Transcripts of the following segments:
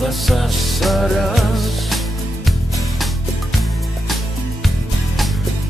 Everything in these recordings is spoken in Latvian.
savas asaras.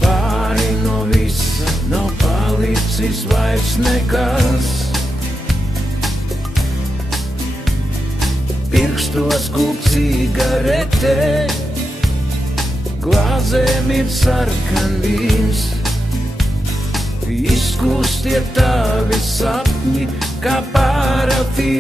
Pāri no visa nav palicis vairs nekas. Pirkstos kūp cigaretē, glāzēm ir sarkanvīns. Izkustie tavi sapņi, parafīns.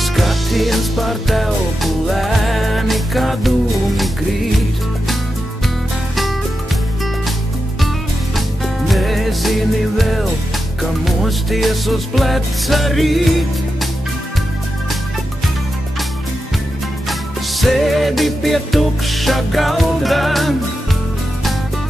Skatiens pār telpu lēni, kā dūmi krīt. Nezini vēl, ka mosties uz pleca rīt. Sēdi pie tukša galda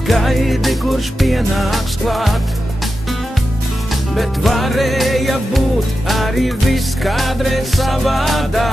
gaidi, kurš pienāks klāt. Bet varēja būt arī viss kādreiz savādāk.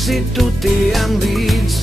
Vītīsi tu tiem līdz.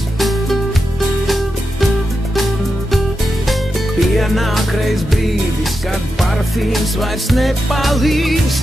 Pienāk reiz brīdis, kad parfīms vairs nepalīdz.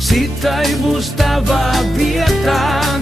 Citai būs tavā vietā,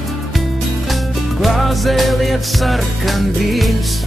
glāzē liet sarkan vīns.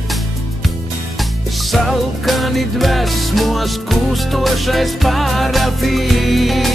Salkani dvēsmos kūstošais parafīns.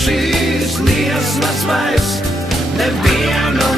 Šīs liesmas vairs nevienu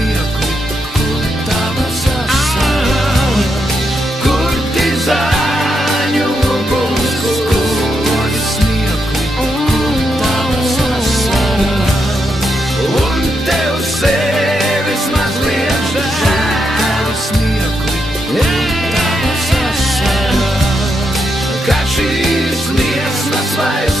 vairs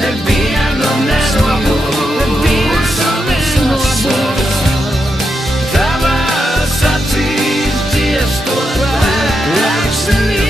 nevienu nenobūs, neviens nenobūs. Tavās acīs dziestot, lēks nevienu.